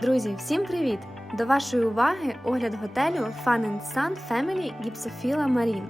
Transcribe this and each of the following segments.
Друзі, всім привіт! До вашої уваги огляд готелю Fun and Sun Family Гіпсофіла Марін.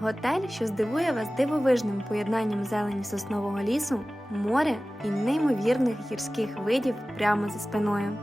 Готель, що здивує вас дивовижним поєднанням зелені соснового лісу, моря і неймовірних гірських видів прямо за спиною.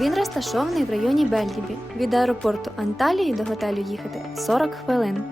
Він розташований в районі Бельдібі. Від аеропорту Анталії до готелю їхати 40 хвилин.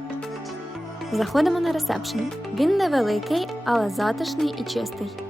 Заходимо на ресепшн. Він невеликий, але затишний і чистий.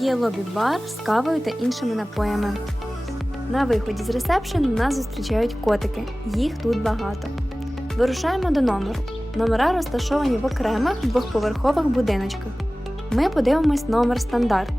Є лобі-бар з кавою та іншими напоями. На виході з ресепшену нас зустрічають котики. Їх тут багато. Вирушаємо до номеру. Номера розташовані в окремих двохповерхових будиночках. Ми подивимось номер стандарт.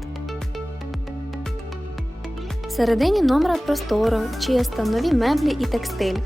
Всередині номера просторо, чисто, нові меблі і текстиль.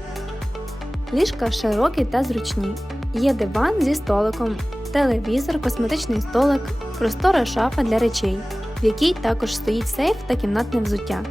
Ліжка широкі та зручні. Є диван зі столиком, телевізор, косметичний столик, простора шафа для речей, в якій також стоїть сейф та кімнатне взуття.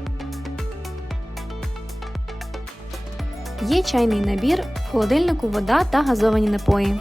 Є чайний набір, в холодильнику вода та газовані напої.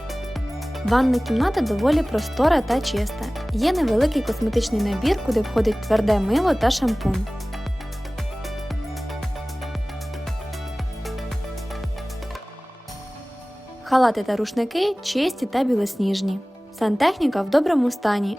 Ванна кімната доволі простора та чиста. Є невеликий косметичний набір, куди входить тверде мило та шампунь. Халати та рушники чисті та білосніжні. Сантехніка в доброму стані.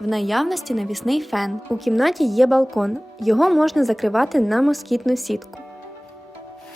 В наявності навісний фен. У кімнаті є балкон. Його можна закривати на москітну сітку.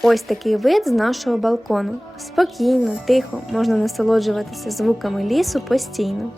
Ось такий вид з нашого балкону. Спокійно, тихо, можна насолоджуватися звуками лісу постійно.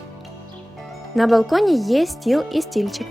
На балконі є стіл і стільчик.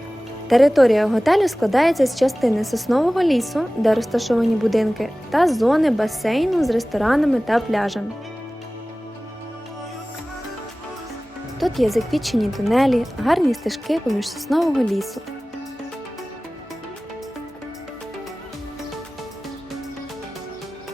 Територія готелю складається з частини соснового лісу, де розташовані будинки, та зони басейну з ресторанами та пляжем. Тут є заквітчені тунелі, гарні стежки поміж соснового лісу.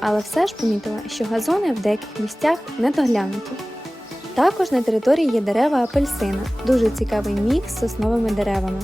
Але все ж помітила, що газони в деяких місцях не доглянуті. Також на території є дерева апельсина, дуже цікавий мікс з сосновими деревами.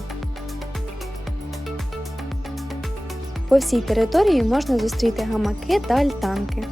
По всій території можна зустріти гамаки та альтанки.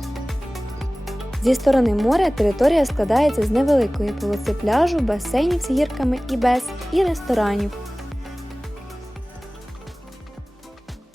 Зі сторони моря територія складається з невеликої полоси пляжу, басейнів з гірками і без, і ресторанів.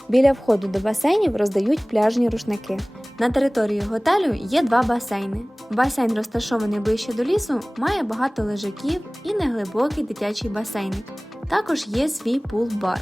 Біля входу до басейнів роздають пляжні рушники. На території готелю є два басейни. Басейн, розташований ближче до лісу, має багато лежаків і неглибокий дитячий басейник. Також є свій пул-бар.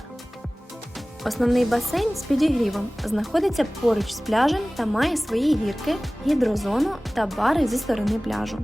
Основний басейн з підігрівом знаходиться поруч з пляжем та має свої гірки, гідрозону та бари зі сторони пляжу.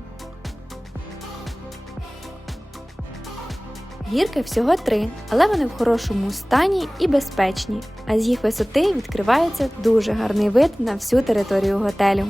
Гірки всього три, але вони в хорошому стані і безпечні, а з їх висоти відкривається дуже гарний вид на всю територію готелю.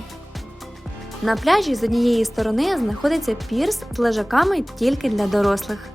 На пляжі з однієї сторони знаходиться пірс з лежаками тільки для дорослих.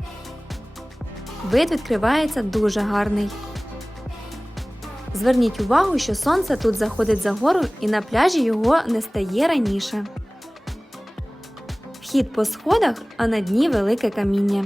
Вид відкривається дуже гарний. Зверніть увагу, що сонце тут заходить за гору і на пляжі його не стає раніше. Вхід по сходах, а на дні велике каміння.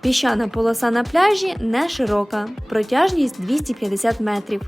Піщана полоса на пляжі не широка, протяжність 250 метрів.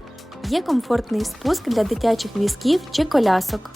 Є комфортний спуск для дитячих візків чи колясок.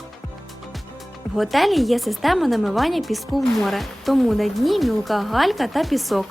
В готелі є система намивання піску в море, тому на дні мілка галька та пісок.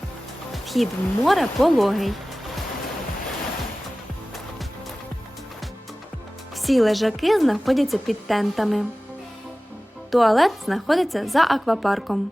Вхід в море пологий. Всі лежаки знаходяться під тентами. Туалет знаходиться за аквапарком.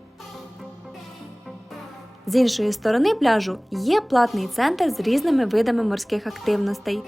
З іншої сторони пляжу є платний центр з різними видами морських активностей.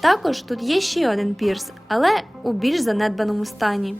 Також тут є ще один пірс, але у більш занедбаному стані.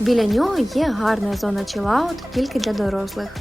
Біля нього є гарна зона чилаут тільки для дорослих.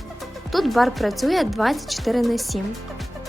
Тут бар працює 24 на 7.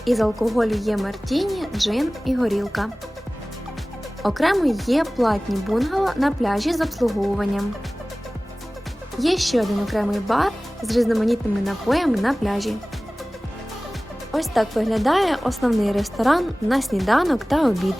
Із алкоголю є мартіні, джин і горілка. Окремо є платні бунгало на пляжі з обслуговуванням. Є ще один окремий бар з різноманітними напоями на пляжі. Ось так виглядає основний ресторан на сніданок та обід.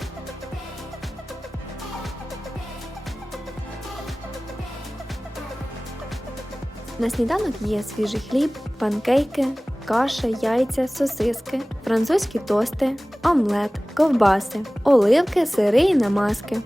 На сніданок є свіжий хліб, панкейки, каша, яйця, сосиски, французькі тости, омлет, ковбаси, оливки, сири і намазки,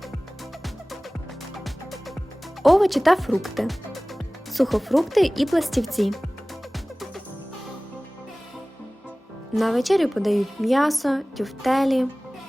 овочі та фрукти, сухофрукти і пластівці. На вечерю подають м'ясо, тюфтелі,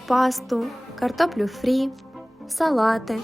пасту, картоплю фрі, салати,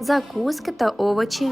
закуски та овочі.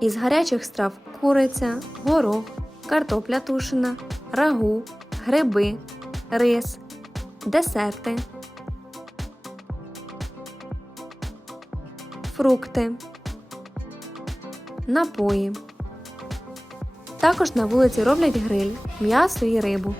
Із гарячих страв куриця, горох, картопля тушена, рагу, гриби, рис, десерти, фрукти, напої. Також на вулиці роблять гриль, м'ясо і рибу.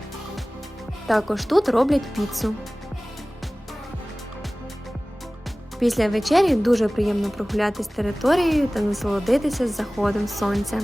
Також тут роблять піцу. Після вечері дуже приємно прогулятись територією та насолодитися заходом сонця.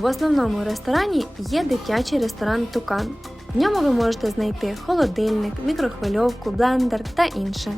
В основному ресторані є дитячий ресторан Тукан. В ньому ви можете знайти холодильник, мікрохвильовку, блендер та інше.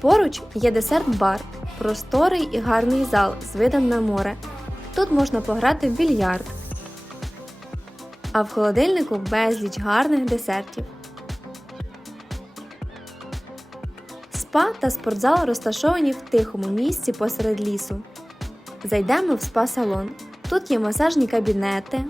Поруч є десерт-бар, просторий і гарний зал з видом на море. Тут можна пограти в більярд. А в холодильнику безліч гарних десертів. Спа та спортзал розташовані в тихому місці посеред лісу. Зайдемо в спа-салон. Тут є масажні кабінети,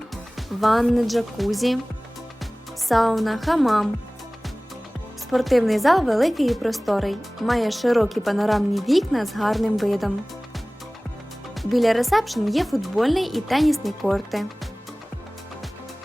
ванни, джакузі, сауна, хамам. Спортивний зал великий і просторий, має широкі панорамні вікна з гарним видом. Біля ресепшн є футбольний і тенісний корти.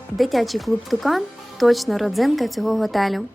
Дитячий клуб Тукан точно родзинка цього готелю.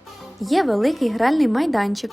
Є великий гральний майданчик.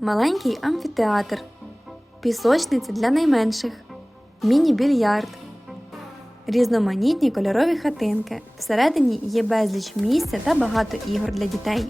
Маленький амфітеатр, пісочниця для найменших, міні-більярд, різноманітні кольорові хатинки. Всередині є безліч місця та багато ігор для дітей.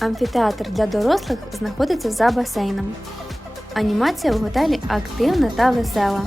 Амфітеатр для дорослих знаходиться за басейном. Анімація в готелі активна та весела.